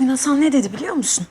Bugün Hasan ne dedi biliyor musun?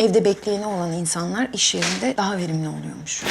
Evde bekleyeni olan insanlar iş yerinde daha verimli oluyormuş.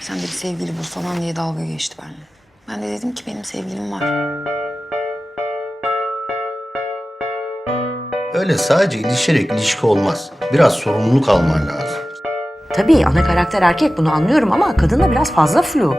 Sen de bir sevgili bul falan diye dalga geçti benimle. Ben de dedim ki benim sevgilim var. Öyle sadece ilişerek ilişki olmaz. Biraz sorumluluk alman lazım. Tabii ana karakter erkek bunu anlıyorum ama kadın da biraz fazla flu.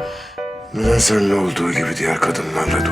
Neden seninle olduğu gibi diğer kadınlarla da?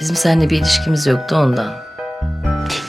Bizim seninle bir ilişkimiz yoktu ondan.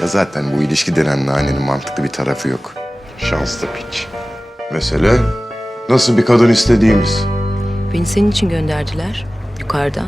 Ya zaten bu ilişki denen nanenin mantıklı bir tarafı yok. Şanslı piç. Mesele nasıl bir kadın istediğimiz. Beni senin için gönderdiler yukarıdan.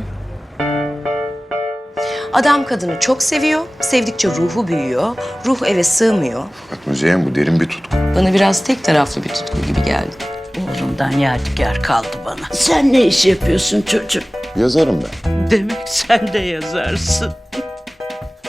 Adam kadını çok seviyor. Sevdikçe ruhu büyüyor. Ruh eve sığmıyor. Fakat Müzeyyen bu derin bir tutku. Bana biraz tek taraflı bir tutku gibi geldi. Oğlumdan yadigar kaldı bana. Sen ne iş yapıyorsun çocuğum? Yazarım ben. Demek sen de yazarsın.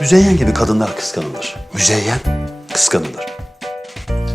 Müzeyyen gibi kadınlar kıskanılır. Müzeyyen kıskanılır.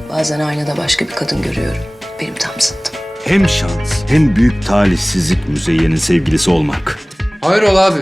Bazen aynada başka bir kadın görüyorum. Benim tam zıttım. Hem şans hem büyük talihsizlik Müzeyyen'in sevgilisi olmak. Hayrola abi?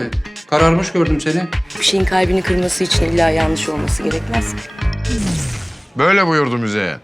Kararmış gördüm seni. Bir şeyin kalbini kırması için illa yanlış olması gerekmez ki. Böyle buyurdu Müzeyyen.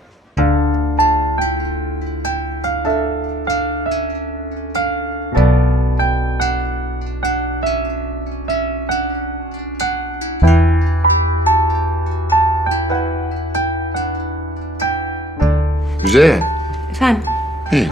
Müzeyyen. Efendim? Hiç.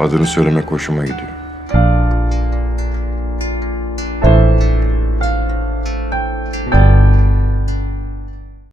Adını söylemek hoşuma gidiyor.